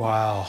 Wow.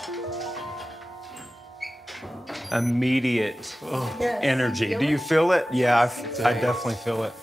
Immediate energy. Do you feel it? Yeah, I, f- I definitely feel it.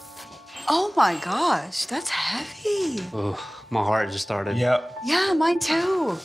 Oh my gosh, that's heavy. Ooh, my heart just started. Yep. Yeah, mine too.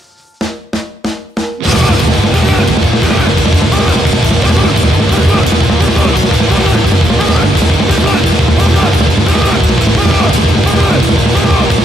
No,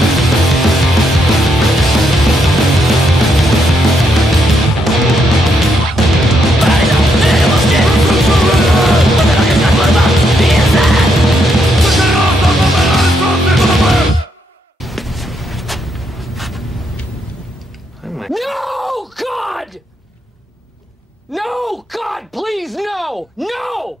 No, God, please, no! No!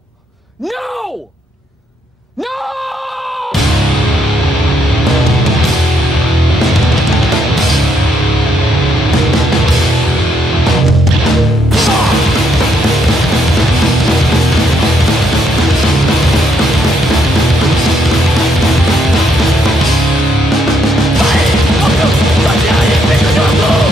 No!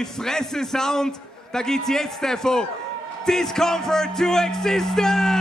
Die Fresse Sound. Da geht's jetzt von Discomfort to Existence!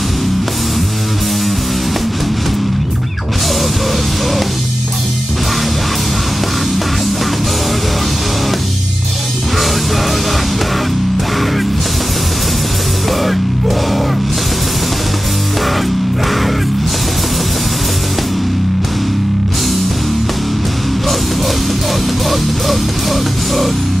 You stand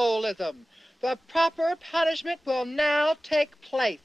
The proper punishment will now take place.